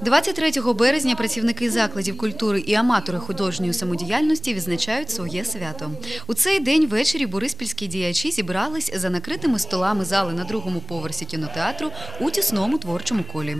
23 березня працівники закладів культури і аматори художньої самодіяльності відзначають своє свято. У цей день ввечері бориспільські діячі зібрались за накритими столами зали на другому поверсі кінотеатру у тісному творчому колі.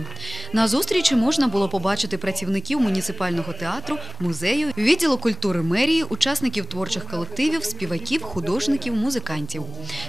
На зустрічі можна було побачити працівників муніципального театру, музею, відділу культури мерії, учасників творчих колективів, співаків, художників, музикантів.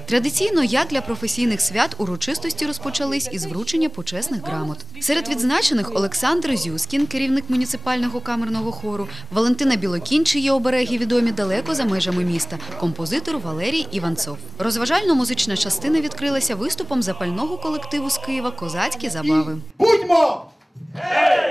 Традиційно, як для професійних свят, урочистості розпочались із вручення почесних грамот. Серед відзначених Олександр Зюскін, керівник муніципального камерного хору, Валентина Білокінь, чиї обереги відомі далеко за межами міста, композитор Валерій Іванцов. Розважально-музична частина відкрилася виступом запального колективу з Києва Козацькі забави. Будьмо!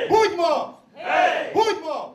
Будьмо! Будьмо!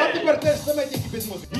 А тепер теж саме тільки без музики.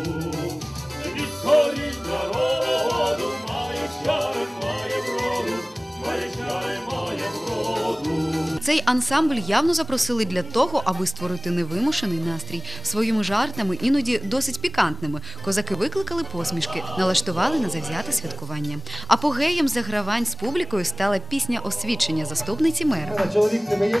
Цей ансамбль явно запросили для того, аби створити невимушений настрій. Своїми жартами, іноді досить пікантними, козаки викликали посмішки, налаштували на завзяте святкування. Апогеєм загравань з публікою стала пісня освідчення заступниці мера. Чоловік тебе є?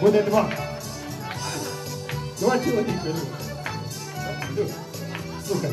Буде два. Два чоловіка. Слухай.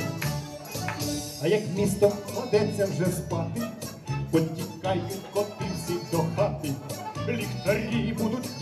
А як місто кладеться вже спати, потікають коти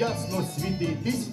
ясно світитись,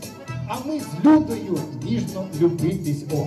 а ми з людою ніжно любитись. О!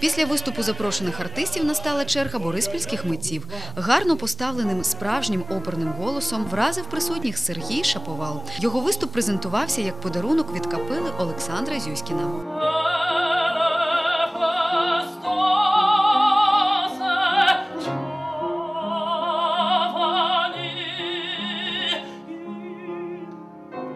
Після виступу запрошених артистів настала черга бориспільських митців. Гарно поставленим справжнім оперним голосом вразив присутніх Сергій Шаповал. Його виступ презентувався як подарунок від капели Олександра Зюськіна.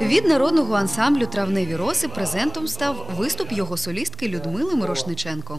Від народного ансамблю Травневі роси презентом став виступ його солістки Людмили Мирошниченко.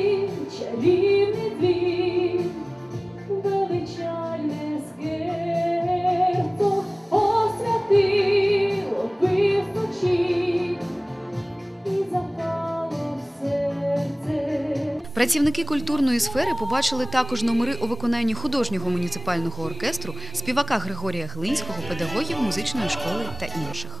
Працівники культурної сфери побачили також номери у виконанні художнього муніципального оркестру, співака Григорія Глинського, педагогів музичної школи та інших.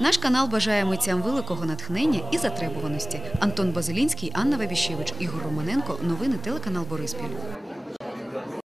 Наш канал бажає митцям великого натхнення і затребуваності. Антон Базилінський, Анна Вабіщевич, Ігор Романенко. Новини телеканал Бориспіль.